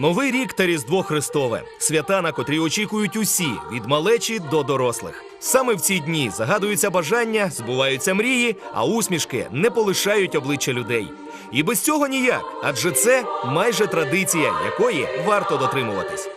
Новий рік та Різдво Христове свята, на котрі очікують усі від малечі до дорослих. Саме в ці дні загадуються бажання, збуваються мрії, а усмішки не полишають обличчя людей. І без цього ніяк, адже це майже традиція, якої варто дотримуватись.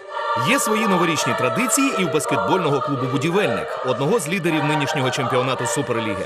Є свої новорічні традиції і в баскетбольного клубу Будівельник, одного з лідерів нинішнього чемпіонату Суперліги.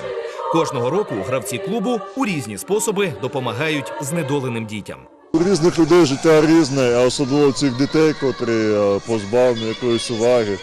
Кожного року гравці клубу у різні способи допомагають знедоленим дітям. Різних людей життя різне, а особливо цих дітей, котрі е, позбавлені якоїсь уваги.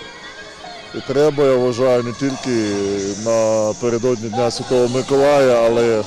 І треба, я вважаю, не тільки напередодні Дня Святого Миколая, але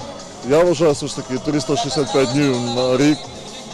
я вважаю, все ж таки 365 днів на рік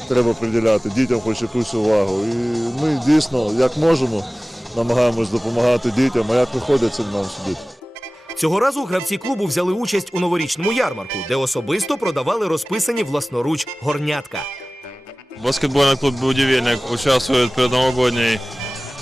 треба приділяти дітям хоч якусь увагу. І ми дійсно, як можемо, намагаємось допомагати дітям, а як виходить, це нам судити. Цього разу гравці клубу взяли участь у новорічному ярмарку, де особисто продавали розписані власноруч горнятка. Баскетбольный клуб «Будивельник» участвует в предновогодней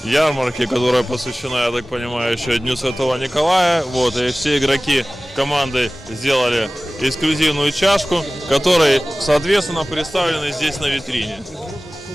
ярмарке, которая посвящена, я так понимаю, еще Дню Святого Николая. Вот, и все игроки команды сделали эксклюзивную чашку, которые, соответственно, представлены здесь на витрине.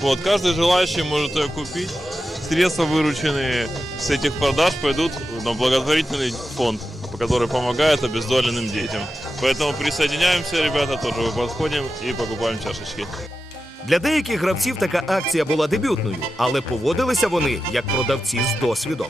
Вот, каждый желающий может ее купить. Средства, вырученные с этих продаж, пойдут на благотворительный фонд, который помогает обездоленным детям. Поэтому присоединяемся, ребята, тоже подходим и покупаем чашечки. Для деяких гравців така акція була дебютною, але поводилися вони як продавці з досвідом.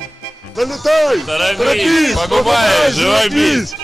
Залітай! Торопись, покупай, живой бис!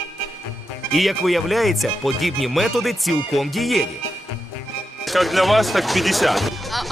І як виявляється, подібні методи цілком дієві. Як для вас, так 50.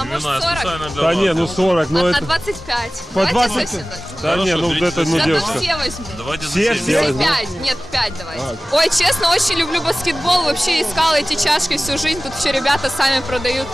А, а может Вина 40? специально для Да вас. не, ну 40, ну а, а это... 25? По Давайте 20. совсем. Да не, ну Хорошо, это, ну Зато девушка. все возьму. Давайте Все, за все. семь. возьму. 5, нет, 5 давайте. Ой, честно, очень люблю баскетбол. Вообще искала эти чашки всю жизнь. Тут все ребята сами продают.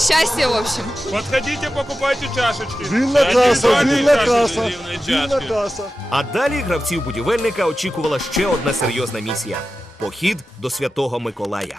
Счастье, в общем. Подходите, покупайте чашечки. Вільна каса, Один, вільна два, каса, ексклюзивні вільна чашки. каса. А далі гравців будівельника очікувала ще одна серйозна місія похід до Святого Миколая.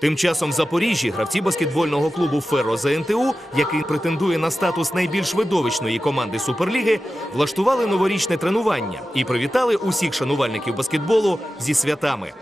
Тим часом в Запоріжжі гравці баскетбольного клубу Ферро ЗНТУ, який претендує на статус найбільш видовищної команди Суперліги, влаштували новорічне тренування і привітали усіх шанувальників баскетболу зі святами.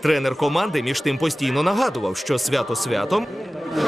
Тренер команди між тим постійно нагадував, що свято святом,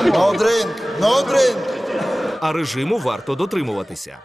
No drink, no drink. а режиму варто дотримуватися.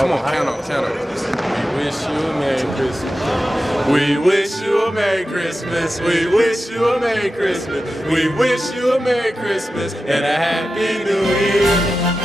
We wish you a Merry Christmas. We wish you a Merry Christmas. We wish you a Merry Christmas. We wish you a Merry Christmas and a Happy New Year.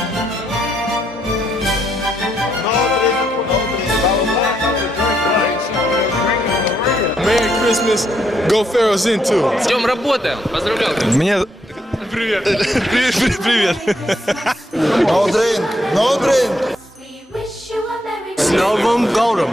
Merry Christmas. Go Pharaohs into. С днем работаем! Поздравляю! Мне No drink, no drink. С Новым годом!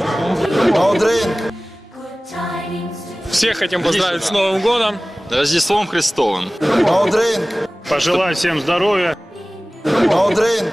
Добрый! Всех хотим поздравить с Новым годом! Рождеством Христовым! Добрый! Пожелать всем здоровья! Добрый!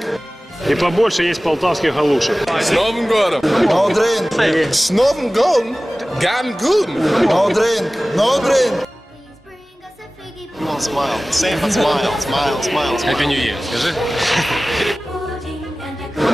И побольше есть полтавских галушек. С Новым годом! Добрый! С Новым годом! Гангун! Добрый! Добрый! Smile, smile, smile, smile, smile. Happy New Year, скажи.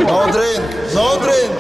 No drink, no drink.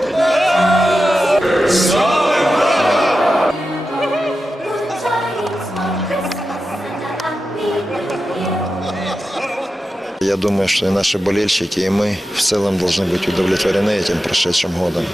Я думаю, что и наши болельщики, и мы в целом должны быть удовлетворены этим прошедшим годом.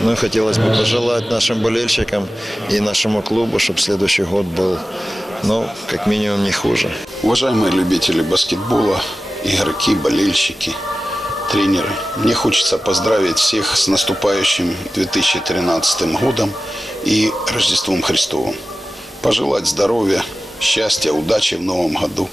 Ну и хотелось бы пожелать нашим болельщикам и нашему клубу, чтобы следующий год был, ну, как минимум, не хуже. Уважаемые любители баскетбола, игроки, болельщики, тренеры, мне хочется поздравить всех с наступающим 2013 годом и Рождеством Христовым. Пожелать здоровья, счастья, удачи в новом году,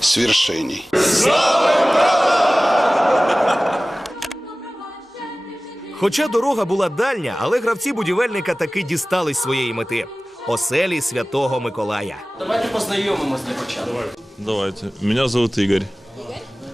свершений. Хоча дорога була дальня, але гравці будівельника таки дістались своєї мети оселі Святого Миколая. Давайте познайомимось для початку. Давайте. Меня зовут Игорь.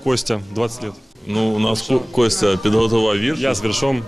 Костя, 20 лет. Ну, у нас Костя підготував вірш. Я з віршом.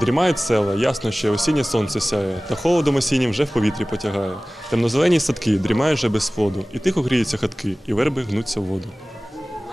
Дрімають села, ясно, що осіннє сонце сяє, та холодом осіннім вже в повітрі потягає. Темнозелені садки дрімають вже без воду, і тихо гріються хатки, і верби гнуться в воду.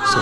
Все.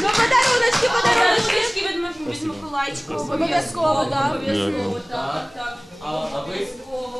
Ну, подаруночки, подаруночки від, від Миколаїчка. Обов'язково, так.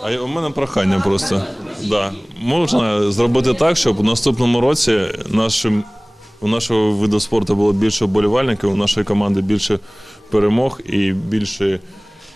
А у мене прохання просто. Да. Можна зробити так, щоб у наступному році нашим, у нашого виду спорту було більше вболівальників, у нашої команди більше перемог і більше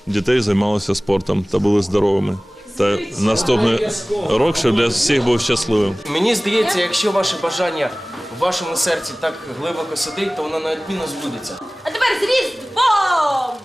дітей займалося спортом та були здоровими. Та наступний рок, щоб для всіх був щасливим. Мені здається, якщо ваше бажання в вашому серці так глибоко сидить, то воно неодмінно збудеться. А тепер з Різдвом!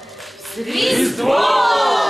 З Різдвом!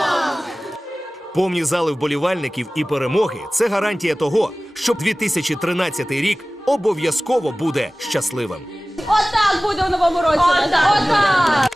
Повні зали вболівальників і перемоги це гарантія того, що 2013 рік обов'язково буде щасливим. Отак буде у новому році. Отак! Отак!